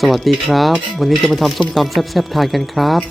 สวัสดีครับ วันนี้จะมาทำส้มตำแซ่บๆทานกันครับ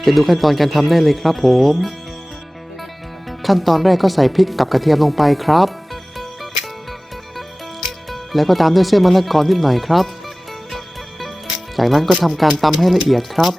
ไปดูขั้นตอนการทำได้เลยครับผม ขั้นตอนแรกก็ใส่พริกกับกระเทียมลงไปครับ แล้วก็ตามด้วยเส้นมะละกอนิดหน่อยครับ จากนั้นก็ทำการตำให้ละเอียดครับ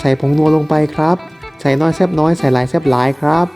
ใส่ผงนัวลงไปครับ ใส่น้อยแซบน้อยใส่หลายแซบหลายครับ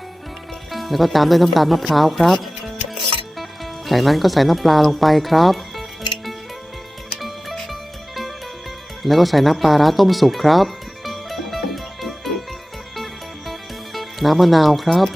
แล้วก็ตามด้วยน้ำตาลมะพร้าวครับ จากนั้นก็ใส่น้ำปลาลงไปครับ แล้วก็ใส่น้ำปลาร้าต้มสุกครับ น้ำมะนาวครับ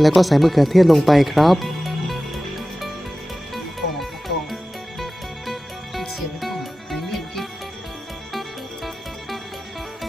แล้วก็ใส่มะเขือเทศลงไปครับ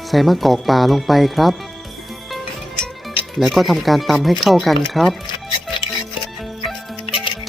ใส่มะกอกป่าลงไปครับ แล้วก็ทำการตำให้เข้ากันครับ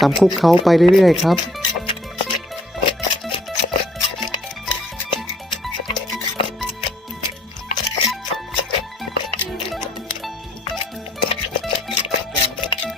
ตำคลุกเคล้าไปเรื่อยๆครับ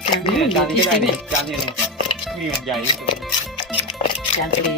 จานนี้จานนี้ก็ได้นี่จานนี้นี่มีมันใหญ่ที่สุด จานทะเล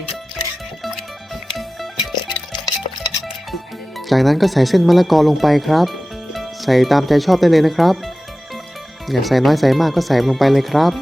จากนั้นก็ใส่เส้นมะละกอลงไปครับ ใส่ตามใจชอบได้เลยนะครับ อยากใส่น้อยใส่มากก็ใส่ลงไปเลยครับ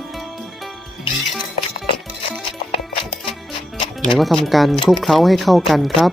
แล้วก็ทำการคลุกเคล้าให้เข้ากันครับ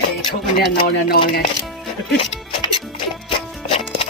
เอ้เขามันเนี่ยนอนเนี่ยนอนไง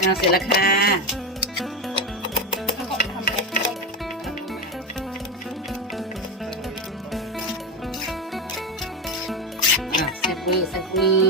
เอาเสร็จแล้วค่ะอะเสร็จปื้อเสร็จปื้อ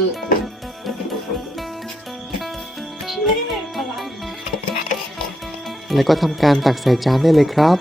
แล้วก็ทำการตักใส่จานได้เลยครับ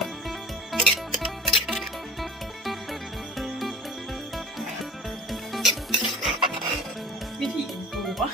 วิธีอินฟูวะ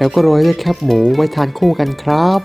แล้วก็โรยด้วยแคบหมูไว้ทานคู่กันครับ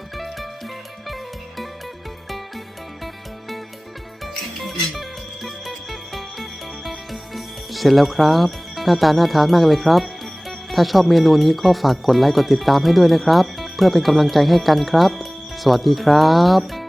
เสร็จแล้วครับ หน้าตาน่าทานมากเลยครับ ถ้าชอบเมนูนี้ก็ฝากกดไลค์กดติดตามให้ด้วยนะครับ เพื่อเป็นกำลังใจให้กันครับ สวัสดีครับ